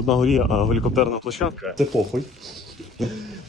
Тут на горі а, гелікоптерна площадка. Це похуй.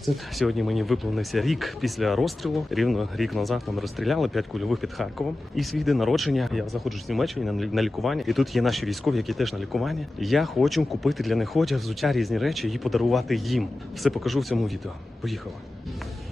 Це сьогодні мені виповнився рік після розстрілу. Рівно рік назад мене розстріляли п'ять кульових під Харковом. І свій день народження я заходжу в Німеччині на, на лікування. І тут є наші військові, які теж на лікуванні. Я хочу купити для них одяг, взуття, різні речі і подарувати їм. Все покажу в цьому відео. Поїхали.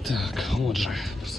Так, отже,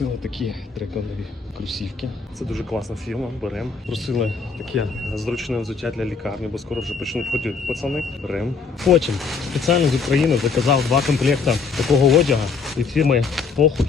просили такі триконові кросівки. Це дуже класна фірма. Берем. Просили таке зручне взуття для лікарні, бо скоро вже почнуть ходити пацани. Берем. Потім спеціально з України заказав два комплекти такого одягу від фірми Похуй.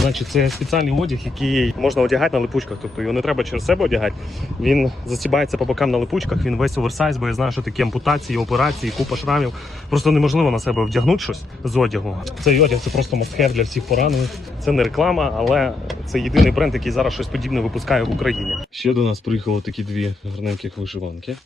Значить, це спеціальний одяг, який можна одягати на липучках. Тобто його не треба через себе одягати. Він застібається по бокам на липучках, він весь оверсайз, бо я знаю, що такі ампутації, операції, купа шрамів. Просто неможливо на себе вдягнути щось з одягу. Цей одяг це просто мастхев для всіх поранених. Це не реклама, але це єдиний бренд, який зараз щось подібне випускає в Україні. Ще до нас приїхали такі дві гарненьких вишиванки.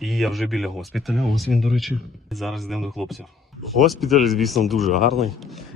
І я вже біля госпіталя. Ось він, до речі. Зараз йдемо до хлопців. Госпіталь, звісно, дуже гарний.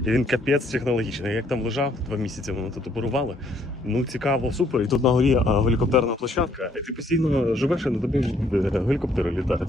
І він капець технологічний. Як там лежав, два місяці мене тут оперували. Ну, цікаво, супер. І тут на горі гелікоптерна площадка. І ти постійно живеш, і на тобі е, гелікоптери літають.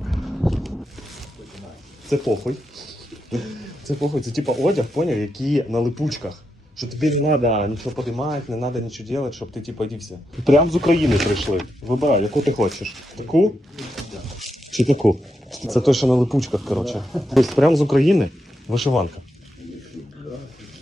Це похуй. Це похуй, це типа одяг, поняв, який на липучках. Що тобі не треба нічого подимати, не треба нічого робити, щоб ти типа одівся. Прям з України прийшли. Вибирай, яку ти хочеш. Таку? Чи таку? Це той, що на липучках, коротше. Тобто прям з України вишиванка.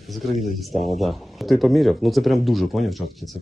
З України дістала, так. Да. Ти поміряв? Ну це прям дуже поняв чіткі. Це.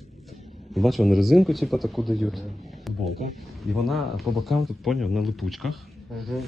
Бачу, вони резинку, типу, таку дають. Футболка. І вона по бокам тут поняв на липучках.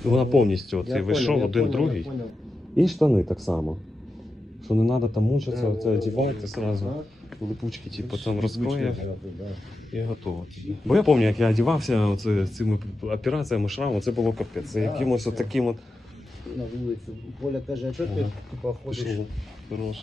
І вона повністю оцей вийшов, один другий. І штани так само. Що не треба там мучитися, оце одівати зразу. Липучки, типу, там розкроїв і готово. Бо я пам'ятаю, як я одівався оце, цими операціями шраму, це було капець. Це якимось от таким от. на вулиці. Коля каже, а чого ти типа ходиш? Хорош.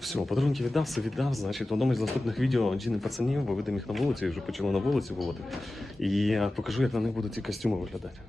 Все, подарунки віддав, все віддав. Значить, в одному з наступних відео Джіни пацанів бо виведемо їх на вулицю, і вже почали на вулиці виводити. І я покажу, як на них будуть ці костюми виглядати.